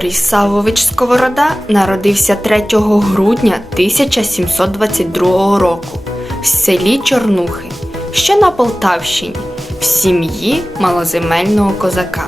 Григорій Савович Сковорода народився 3 грудня 1722 року в селі Чорнухи, що на Полтавщині, в сім'ї малоземельного козака.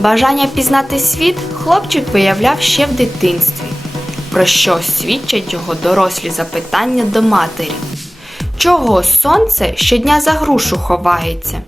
Бажання пізнати світ хлопчик виявляв ще в дитинстві, про що свідчать його дорослі запитання до матері. Чого сонце щодня за грушу ховається?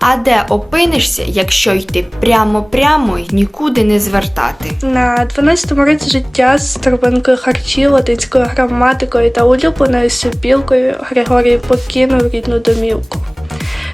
А де опинишся, якщо йти прямо-прямо й нікуди не звертати? На 12-му році життя з торбинкою харчів, латинською граматикою та улюбленою сопілкою Григорій покинув рідну домівку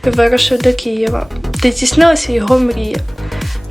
і вирушив до Києва, де здійснилася його мрія.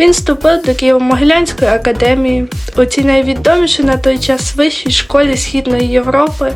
Він вступив до Києво-Могилянської академії. У цій найвідомішій на той час вищій школі Східної Європи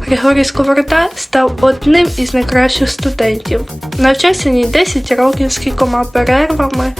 Григорій Сковорода став одним із найкращих студентів. Навчався ній 10 років з кількома перервами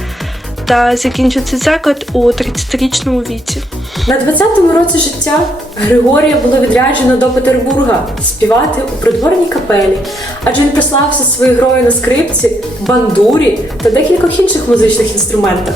та закінчив заклад у 30-річному віці. На 20-му році життя Григорія було відряджено до Петербурга співати у придворній капелі, адже він прославився своєю грою на скрипці, бандурі та декількох інших музичних інструментах.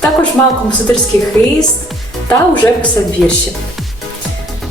Також мав композиторський хист та уже писав вірші.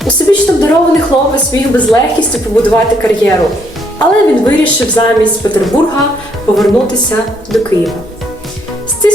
Усебічно обдарований хлопець міг би з легкістю побудувати кар'єру, але він вирішив замість Петербурга повернутися до Києва.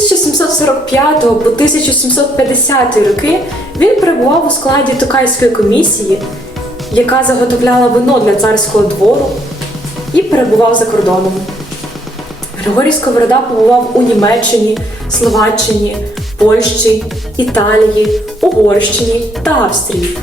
З 1745 по 1750 роки він перебував у складі Токайської комісії, яка заготовляла вино для царського двору, і перебував за кордоном. Григорій Сковорода побував у Німеччині, Словаччині, Польщі, Італії, Угорщині та Австрії.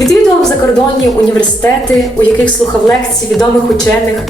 Відвідував закордонні університети, у яких слухав лекції відомих учених,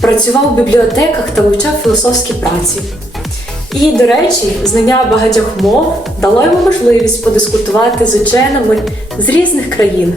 працював у бібліотеках та вивчав філософські праці. І, до речі, знання багатьох мов дало йому можливість подискутувати з ученими з різних країн.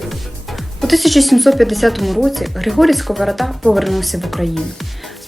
У 1750 році Григорій Сковорода повернувся в Україну.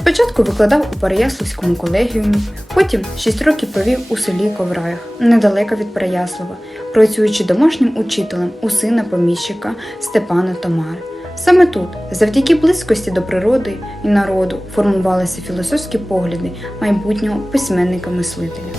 Спочатку викладав у Переяславському колегіумі, потім 6 років провів у селі Ковраях, недалеко від Переяслава, працюючи домашнім учителем у сина поміщика Степана Томари. Саме тут, завдяки близькості до природи і народу, формувалися філософські погляди майбутнього письменника-мислителя.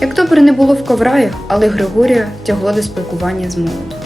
Як добре не було в Ковраях, але Григорія тягло до спілкування з молоддю.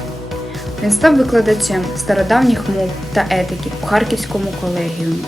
Він став викладачем стародавніх мов та етики в Харківському колегіумі.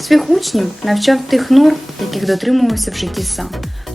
Своїх учнів навчав тих норм, яких дотримувався в житті сам.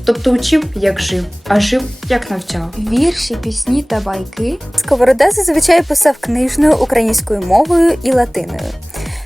Тобто учив, як жив, а жив, як навчав. Вірші, пісні та байки Сковорода зазвичай писав книжною українською мовою і латиною.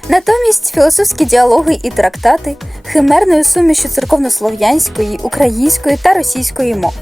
Натомість філософські діалоги і трактати химерною сумішю церковнослов'янської, української та російської мов.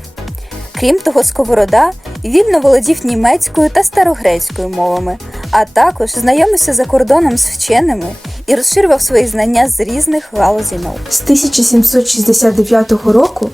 Крім того, Сковорода вільно володів німецькою та старогрецькою мовами, а також знайомився за кордоном з вченими і розширював свої знання з різних галузей наук. З 1769 року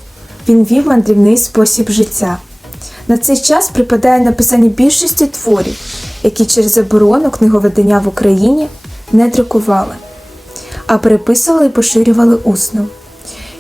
він вів мандрівний спосіб життя. На цей час припадає написання більшості творів, які через заборону книговидання в Україні не друкували, а переписували і поширювали усно.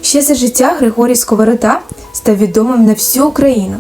Ще за життя Григорій Сковорода став відомим на всю Україну.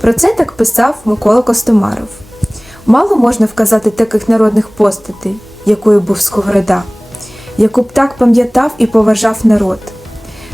Про це так писав Микола Костомаров. Мало можна вказати таких народних постатей, якою був Сковорода, яку б так пам'ятав і поважав народ.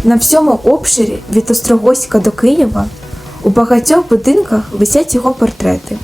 На всьому обширі від Острогоська до Києва у багатьох будинках висять його портрети.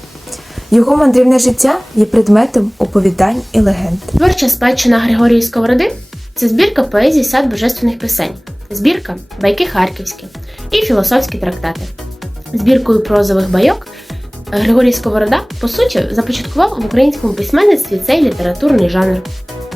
Його мандрівне життя є предметом оповідань і легенд. Творча спадщина Григорії Сковороди це збірка поезії сад божественних пісень, збірка байки харківські і філософські трактати. Збіркою прозових байок Григорій Сковорода, по суті, започаткував в українському письменництві цей літературний жанр.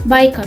Байка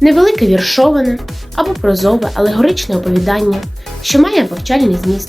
невелике віршоване або прозове алегоричне оповідання, що має повчальний зміст.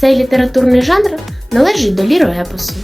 Цей літературний жанр належить до ліроепосу.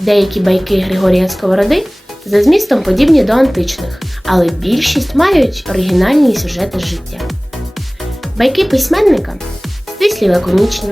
Деякі байки Григорія Сковороди за змістом подібні до античних, але більшість мають оригінальні сюжети життя. Байки письменника стислі лаконічні.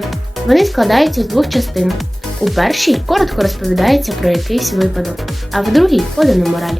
Вони складаються з двох частин. У першій коротко розповідається про якийсь випадок, а в другій подано мораль,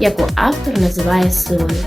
яку автор називає силою.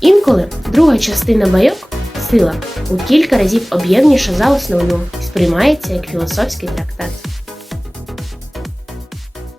Інколи друга частина байок сила у кілька разів об'ємніша за основну і сприймається як філософський трактат.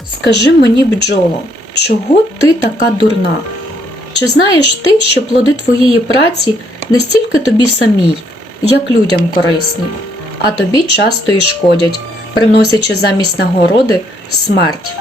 Скажи мені, бджоло, чого ти така дурна? Чи знаєш ти, що плоди твоєї праці не стільки тобі самій, як людям корисні, а тобі часто і шкодять, приносячи замість нагороди смерть.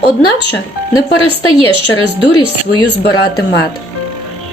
Одначе не перестаєш через дурість свою збирати мед.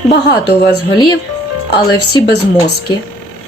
Багато у вас голів, але всі безмозкі.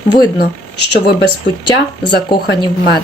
Видно, що ви без пуття закохані в мед.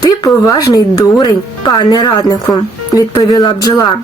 Ти поважний дурень, пане раднику, відповіла бджола.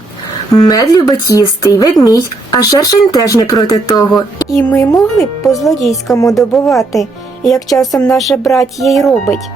Мед любить їсти й ведмідь, а шершень теж не проти того. І ми могли б по злодійському добувати, як часом наша братія й робить.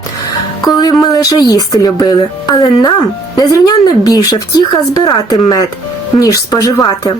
Коли ми лише їсти любили, але нам незрівнянно більше втіха збирати мед, ніж споживати.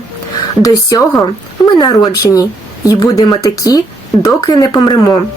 До сього ми народжені і будемо такі, доки не помремо.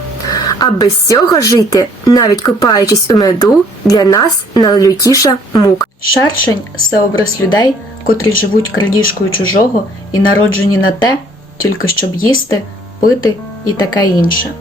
А без цього жити, навіть купаючись у меду, для нас найлютіша мука. Шершень це образ людей, котрі живуть крадіжкою чужого і народжені на те, тільки щоб їсти, пити і таке інше.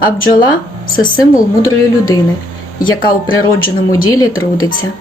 А бджола це символ мудрої людини, яка у природженому ділі трудиться.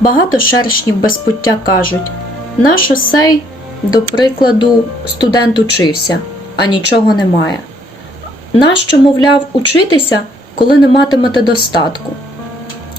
Багато шершнів без пуття кажуть: нащо сей, до прикладу, студент учився, а нічого немає. Нащо, мовляв, учитися, коли не матимете достатку?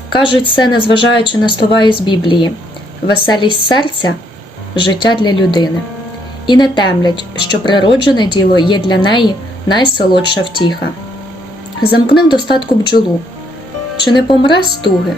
Кажуть це, незважаючи на слова із Біблії веселість серця життя для людини. І не темлять, що природжене діло є для неї найсолодша втіха. Замкни в достатку бджолу. Чи не помре з туги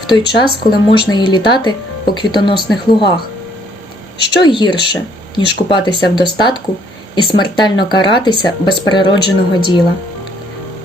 в той час, коли можна їй літати по квітоносних лугах? Що гірше, ніж купатися в достатку і смертельно каратися без природженого діла?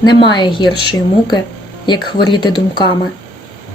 Немає гіршої муки, як хворіти думками,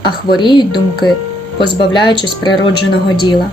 а хворіють думки, позбавляючись природженого діла,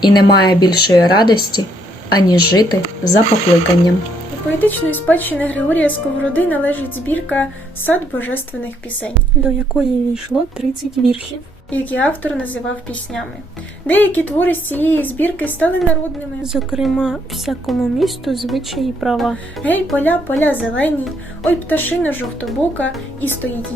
і немає більшої радості, аніж жити за покликанням. Поетичної спадщини Григорія Сковороди належить збірка Сад божественних пісень, до якої війшло 30 віршів, які автор називав піснями. Деякі твори з цієї збірки стали народними, зокрема, всякому місту звичаї права. Гей, поля, поля зелені, ой пташина жовтобока, і стоїть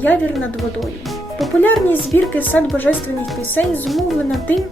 явір над водою. Популярність збірки Сад божественних пісень зумовлена тим,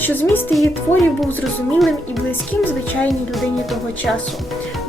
що зміст її творів був зрозумілим і близьким звичайній людині того часу.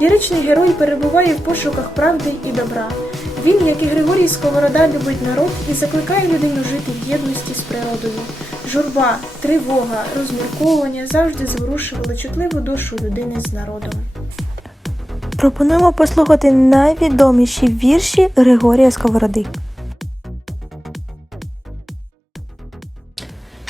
Ліричний герой перебуває в пошуках правди і добра. Він, як і Григорій Сковорода, любить народ і закликає людину жити в єдності з природою. Журба, тривога, розмірковування завжди зворушували чутливу душу людини з народом. Пропонуємо послухати найвідоміші вірші Григорія Сковороди.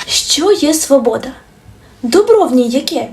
Що є свобода? Добро в ній яке?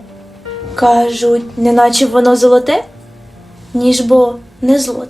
Кажуть, неначе воно золоте, ніж бо не злотне.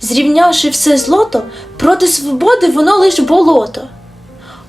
Зрівнявши все злото, проти свободи воно лиш болото.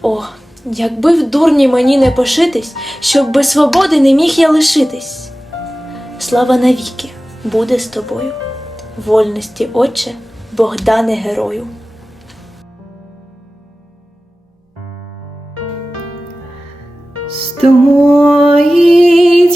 О, якби в дурні мені не пошитись, щоб без свободи не міг я лишитись. Слава навіки буде з тобою, вольності, Отче, Богдане герою. Стоїть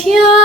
явір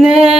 Yeah.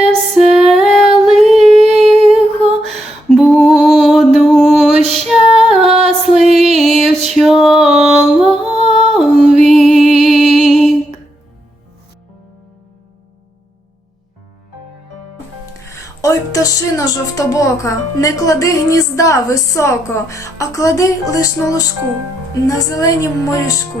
Пташино жовтобока, не клади гнізда високо, а клади лиш на ложку, на зеленім морішку.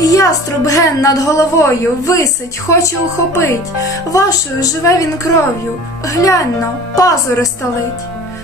Яструб ген над головою висить, хоче ухопить. Вашою живе він кров'ю, гляньно, пазури столить.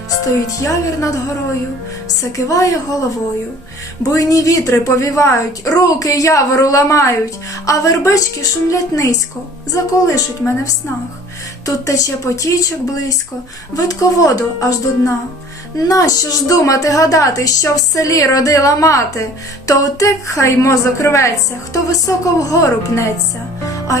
Стоїть явір над горою, все киває головою. Буйні вітри повівають, руки явору ламають, а вербички шумлять низько, заколишуть мене в снах. Тут тече потічок близько, видко воду аж до дна. Нащо ж думати гадати, що в селі родила мати? То утик хай мозок рветься, хто високо вгору пнеться. А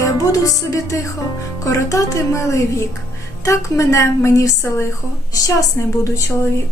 я буду собі тихо коротати милий вік. Так мене мені все лихо, щасний буду чоловік.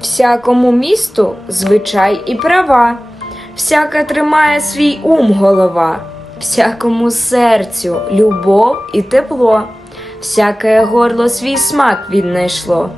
Всякому місту звичай і права, всяка тримає свій ум голова, всякому серцю любов і тепло, всяке горло свій смак віднайшло.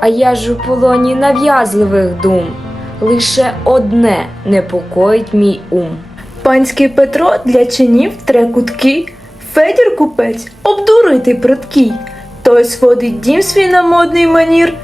А я ж у полоні нав'язливих дум, лише одне непокоїть мій ум. Панський Петро для чинів тре кутки, Федір купець обдурити прудкий. Той сводить дім свій на модний манір,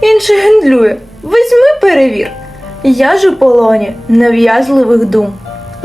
інший гендлює, візьми перевір. Я ж у полоні нав'язливих дум.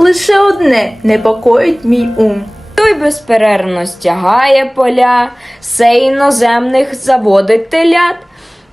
Лише одне непокоїть мій ум. Той безперервно стягає поля, сей іноземних заводить телят,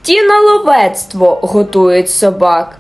ті на ловецтво готують собак.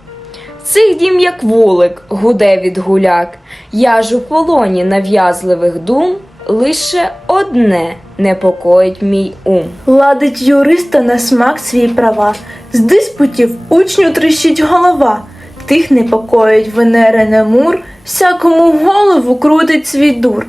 Цих дім, як вулик, гуде від гуляк. Я ж у полоні нав'язливих дум, лише одне непокоїть мій ум. Ладить юриста на смак свої права, з диспутів учню тріщить голова. Тих непокоїть Венера Немур, всякому голову крутить свій дур.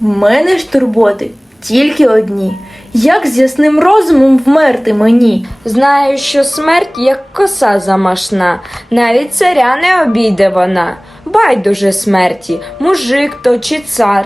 Мене ж турботи тільки одні. Як з ясним розумом вмерти мені? Знаю, що смерть як коса замашна, навіть царя не обійде вона. Байдуже смерті, мужик то чи цар.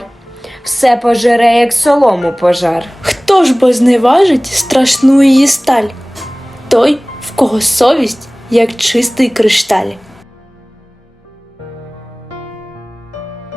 Все пожере, як солому пожар. Хто ж бо зневажить страшну її сталь? Той, в кого совість, як чистий кришталь.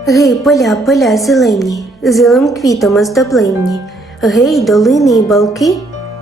Гей, поля, поля зелені, зелем квітом оздоблені, гей, долини і балки,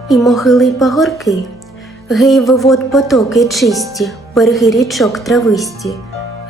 і могили й пагорки, гей, вивод потоки чисті, береги річок трависті,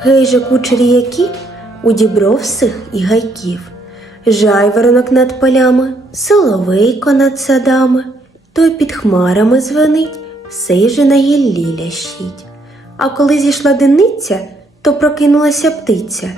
гей же кучері які у дібров сих і гайків, жайворонок над полями, соловейко над садами, той під хмарами звенить, сей же на гіллі лящить. А коли зійшла диниця, то прокинулася птиця.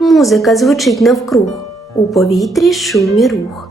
Музика звучить навкруг, у повітрі шум і рух.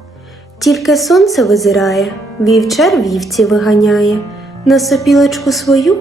Тільки сонце визирає, вівчар вівці виганяє, на сопілочку свою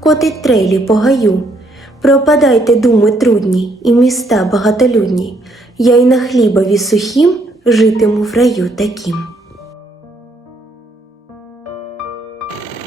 котить трейлі по гаю. Пропадайте думи трудні і міста багатолюдні, я й на хлібові сухім житиму в раю таким.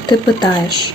Ти питаєш,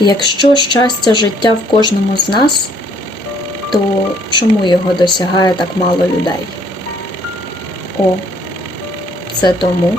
якщо щастя життя в кожному з нас, то чому його досягає так мало людей? О, це тому,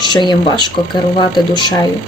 що їм важко керувати душею,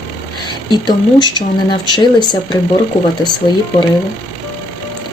і тому, що вони навчилися приборкувати свої пориви.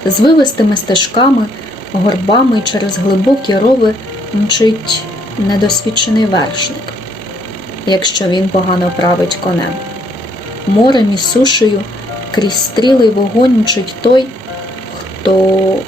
Звивистими стежками, горбами через глибокі рови мчить недосвідчений вершник, якщо він погано править конем. Морем і сушею крізь стріли й вогонь мчить той, хто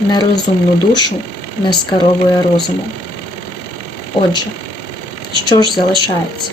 нерозумну душу не скеровує розумом. Отже, що ж залишається?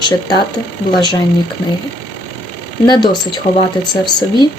Читати блаженні книги. Не досить ховати це в собі,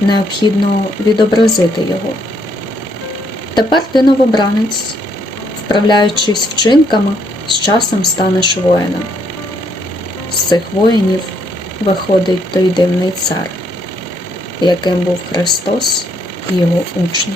необхідно відобразити його. Тепер ти новобранець, вправляючись вчинками, з часом станеш воїном. З цих воїнів виходить той дивний цар, яким був Христос і його учні.